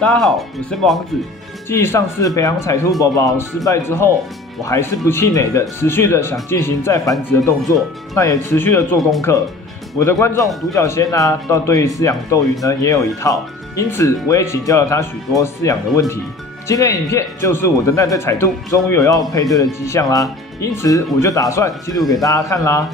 大家好，我是王子。继上次培养彩兔宝宝失败之后，我还是不气馁的，持续的想进行再繁殖的动作，那也持续的做功课。我的观众独角仙呢，到对饲养斗鱼呢也有一套，因此我也请教了他许多饲养的问题。今天影片就是我的那对彩兔终于有要配对的迹象啦，因此我就打算记录给大家看啦。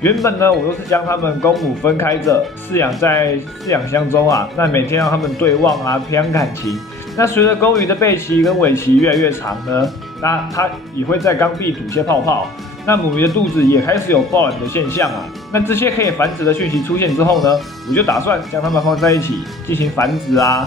原本呢，我都是将它们公母分开着饲养在饲养箱中啊，那每天让它们对望啊，培养感情。那随着公鱼的背鳍跟尾鳍越来越长呢，那它也会在缸壁吐些泡泡。那母鱼的肚子也开始有抱卵的现象啊。那这些可以繁殖的讯息出现之后呢，我就打算将它们放在一起进行繁殖啊。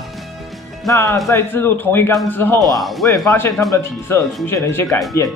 那在置入同一缸之后啊，我也发现它们的体色出现了一些改变。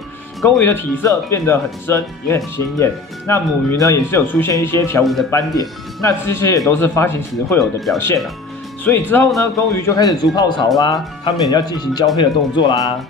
公鱼的体色变得很深，也很鲜艳。那母鱼呢，也是有出现一些条纹的斑点。那这些也都是发情时会有的表现啊。所以之后呢，公鱼就开始筑泡巢啦，它们也要进行交配的动作啦。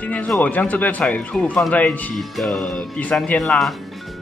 今天是我将这对彩兔放在一起的第三天啦。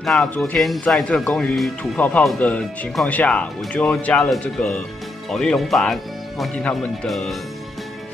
那昨天在这个公鱼吐泡泡的情况下，我就加了这个保利龙板放进它们的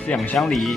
饲养箱里。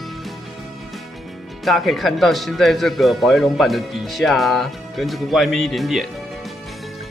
大家可以看到，现在这个保利龙板的底下啊，跟这个外面一点点，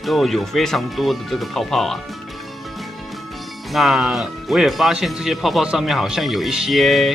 都有非常多的这个泡泡啊。那我也发现这些泡泡上面好像有一些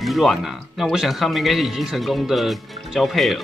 鱼卵呐。那我想它们应该是已经成功的交配了，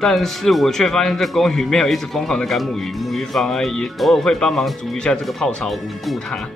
但是我却发现这公鱼没有一直疯狂的赶母鱼，母鱼反而也偶尔会帮忙筑一下这个泡巢，稳固它。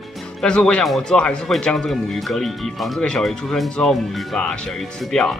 但是我想，我之后还是会将这个母鱼隔离，以防这个小鱼出生之后，母鱼把小鱼吃掉。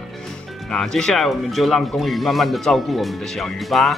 那接下来我们就让公鱼慢慢的照顾我们的小鱼吧。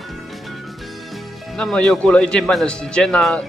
那么又过了一天半的时间呢，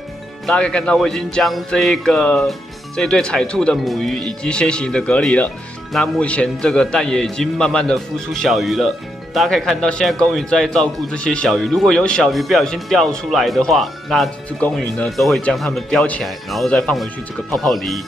大家可以看到我已经将这个这一对彩兔的母鱼已经先行的隔离了。那目前这个蛋也已经慢慢的孵出小鱼了。大家可以看到，现在公鱼在照顾这些小鱼。如果有小鱼不小心掉出来的话，那这只公鱼呢都会将它们叼起来，然后再放回去这个泡泡里。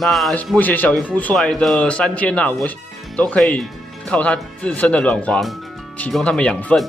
那目前小鱼孵出来的三天呐，我都可以靠它自身的卵黄提供它们养分。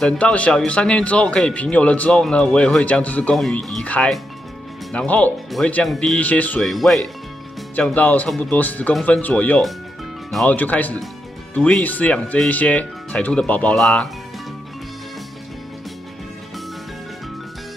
等到小鱼三天之后可以平游了之后呢，我也会将这只公鱼移开，然后我会降低一些水位，降到差不多十公分左右，然后就开始。独立饲养这一些彩兔的宝宝啦。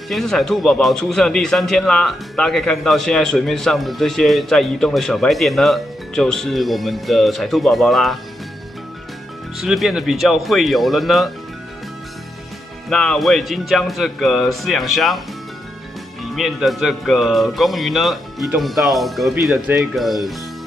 今天是彩兔宝宝出生的第三天啦，大家可以看到现在水面上的这些在移动的小白点呢，就是我们的彩兔宝宝啦。是不是变得比较会游了呢？那我已经将这个饲养箱里面的这个公鱼呢，移动到隔壁的这个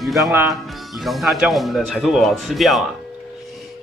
鱼缸啦。以防它将我们的彩兔宝宝吃掉啊！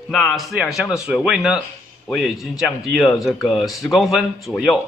那饲养箱的水位呢？我也已经降低了这个十公分左右，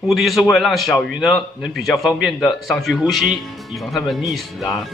目的是为了让小鱼呢能比较方便的上去呼吸，以防它们溺死啊。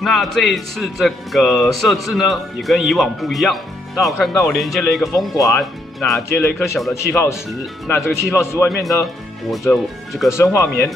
那这一次这个设置呢，也跟以往不一样。大家看到我连接了一个风管，那接了一颗小的气泡石，那这个气泡石外面呢裹着这个生化棉。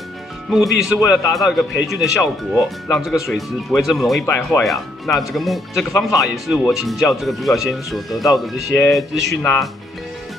目的是为了达到一个培菌的效果，让这个水质不会这么容易败坏啊。那这个目这个方法也是我请教这个独角仙所得到的这些资讯啦。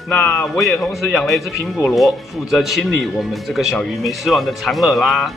那我也同时养了一只苹果螺，负责清理我们这个小鱼没吃完的残饵啦，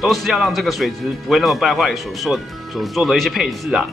都是要让这个水质不会那么败坏所做所做的一些配置啊。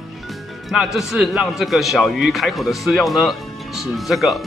那这次让这个小鱼开口的饲料呢，是这个。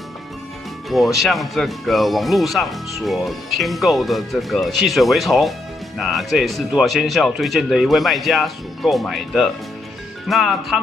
我向这个网络上所添购的这个汽水蛔虫，那这也是多少仙校推荐的一位卖家所购买的。那他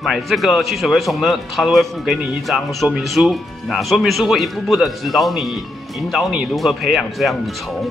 买这个汽水蛔虫呢，他都会附给你一张说明书。那说明书会一步步的指导你、引导你如何培养这样的虫。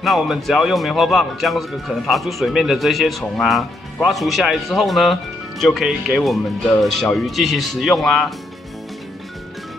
那我们只要用棉花棒将这个可能爬出水面的这些虫啊刮除下来之后呢，就可以给我们的小鱼进行食用啦。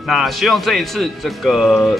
那希望这一次这个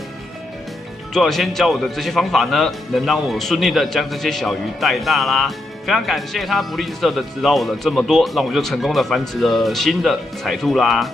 朱老先教我的这些方法呢，能让我顺利的将这些小鱼带大啦。非常感谢他不吝啬的指导我了这么多，让我就成功的繁殖了新的彩兔啦。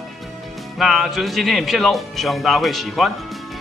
那就是今天影片喽，希望大家会喜欢。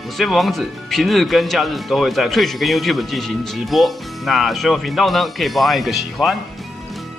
我是 M 王子，平日跟假日都会在翠雪跟 YouTube 进行直播。那选我频道呢，可以帮按一个喜欢，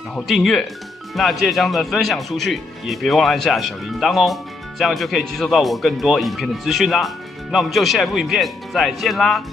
然后订阅。那记得将它们分享出去，也别忘了按下小铃铛哦。这样就可以接收到我更多影片的资讯啦。那我们就下一部影片再见啦，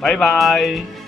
拜拜。